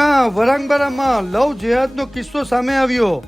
જિલ્લાના વરાંગબારામાં લવ જેહાદનો કિસ્સો સામે આવ્યો.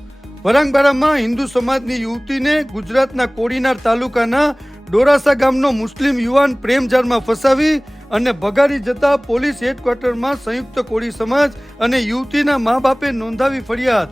વરાંગબારામાં હિન્દુ સમાજની યુવતીને ગુજરાતના કોડીનાર તાલુકાના ડોરાસા ગામનો મુસ્લિમ યુવાન પ્રેમજાળમાં ફસાવી અને ભગાડી જતા પોલીસ હેડક્વાર્ટરમાં સંયુક્ત કોળી સમાજ અને યુવતીના મા બાપે નોંધાવી ફરિયાદ.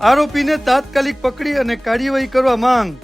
આરોપીને તાત્કાલિક પકડી અને કાર્યવાહી કરવા માંગ.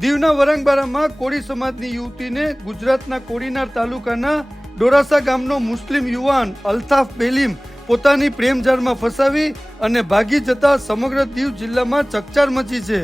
દીવના વરાંગબારામાં કોળી સમાજની યુવતીને ગુજરાતના કોડીનાર તાલુકાના ડોરાસા ગામનો મુસ્લિમ યુવાન અલ્તાફ બેલીમ પોતાની પ્રેમજાળમાં ફસાવી અને ભાગી જતા સમગ્ર દીવ જિલ્લામાં ચકચાર મચી છે.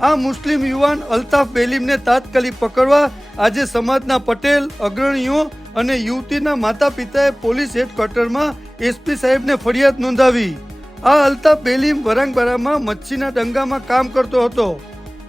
આ મુસ્લિમ યુવાન અલ્તાફ બેલીમને તાત્કાલિક પકડવા આજે સમાજના પટેલ, અગ્રણીઓ અને યુવતીના માતા પિતાએ પોલીસ હેડક્વાર્ટરમાં એસપી સાહેબને ફરિયાદ નોંધાવી. આ અલ્તાફ બેલીમ વરાંગબારામાં મચ્છીના ડંગામાં કામ કરતો હતો.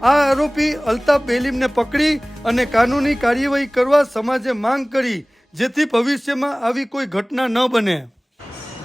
આ આરોપી અલ્તાફ બેલીમને પકડી અને કાનૂની કાર્યવાહી કરવા સમાજે માંગ કરી, જેથી ભવિષ્યમાં આવી કોઈ ઘટના ન બને.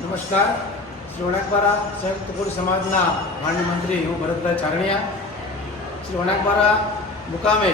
નમસ્કાર. શ્રી વણાકબારા સંયુક્ત કોળી સમાજના માનનીય મંત્રી હું ભરતભાઈ ચારણિયા. શ્રી વણાકબારા મુકામે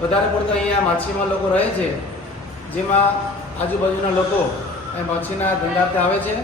વધારે પડતા અહીંયા માછીમાં લોકો રહે છે, જેમાં આજુબાજુના લોકો અહીં માછીના ધંધાર્થે આવે છે.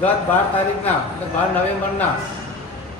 ગત બાર તારીખના બાર નવેમ્બરના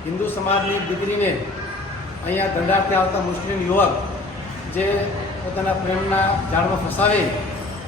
હિન્દુ સમાજની દીકરીને અહીંયા ધંધાર્થે આવતા મુસ્લિમ યુવક જે પોતાના પ્રેમના જાળમાં ફસાવી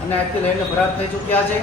અને આજથી લઈને ફરાર થઈ ચૂક્યા છે.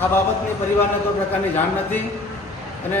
આ બાબતની પરિવારને કોઈ પ્રકારની જાણ નથી અને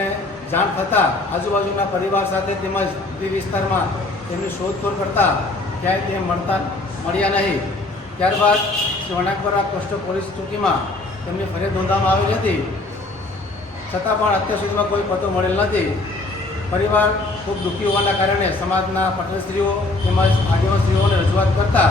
જાણ થતાં આજુબાજુના પરિવાર સાથે તેમજ તે વિસ્તારમાં તેમની શોધખોળ કરતા ક્યાંય તે મળતા મળ્યા નહીં. ત્યારબાદ વણાકપરા કોસ્ટલ પોલીસ ચોકીમાં તેમની ફરિયાદ નોંધવામાં આવેલી હતી. છતાં પણ અત્યાર સુધીમાં કોઈ પતો મળેલ નથી. પરિવાર ખૂબ દુઃખી હોવાના કારણે સમાજના પટેલશ્રીઓ તેમજ આગેવાનશ્રીઓને રજૂઆત કરતા,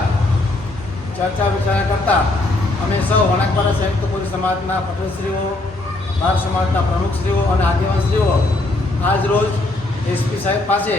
ચર્ચા વિચારણા કરતા અમે સૌ વણાકપરા સંયુક્ત સમાજના પટેલશ્રીઓ બાર સમાજના પ્રમુખશ્રીઓ અને આગેવાનશ્રીઓ આજ રોજ એસપી સાહેબ પાસે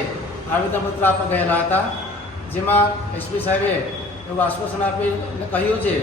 આવેદનપત્ર આપવા ગયેલા હતા. જેમાં એસપી સાહેબે એવું આશ્વાસન આપીને કહ્યું છે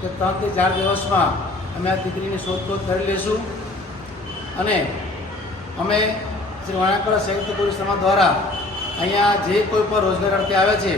કે ત્રણથી ચાર દિવસમાં અમે આ દીકરીની શોધખોળ કરી લઈશું અને અમે શ્રી વણાકબારા સંયુક્ત કોળી સમાજ દ્વારા અહીંયા જે કોઈ પણ રોજગાર અર્થે આવે છે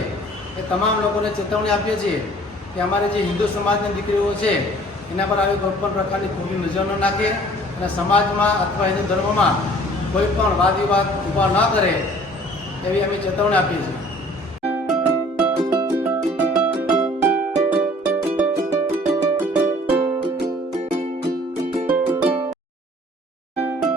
એ તમામ લોકોને ચેતવણી આપીએ છીએ કે અમારી જે હિન્દુ સમાજની દીકરીઓ છે એના પર આવી કોઈ પણ પ્રકારની ખોટી નજર ન નાખે અને સમાજમાં અથવા હિન્દુ ધર્મમાં કોઈ પણ વાદ વિવાદ ઊભા ન કરે એવી અમે ચેતવણી આપીએ છીએ.